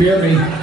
Bear me.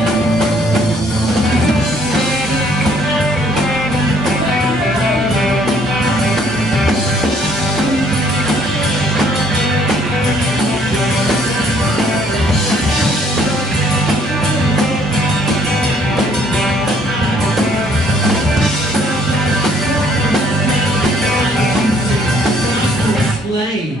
Lane.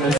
First